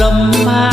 ำมมา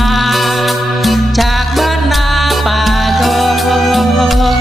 จากบ้านนาป่าดอ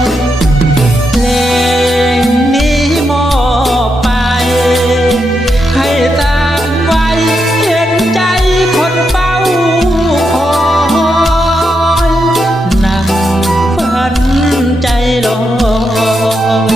ยเพลงนี้มอบไป ให้ตามไว้เห็นใจคนเฝ้าคอยนั่งฝันใจลอย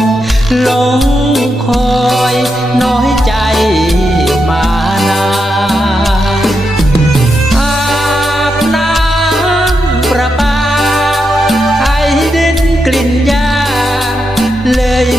ลง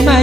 ไม่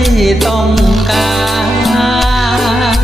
ต้องการ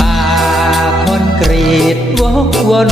ป่าคอนกรีตวกวน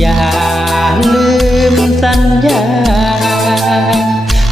อย่าลืมสัญญา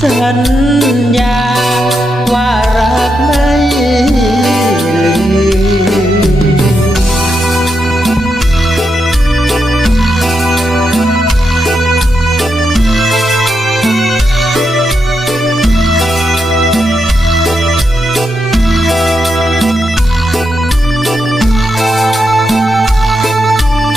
สัญ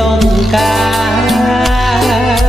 ต้องการ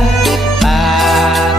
ป่า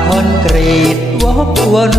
คอนกรีตวกวน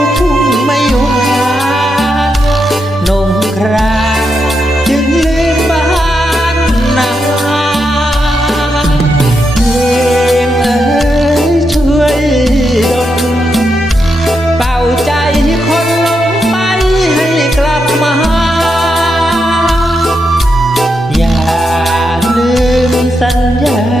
สัญญา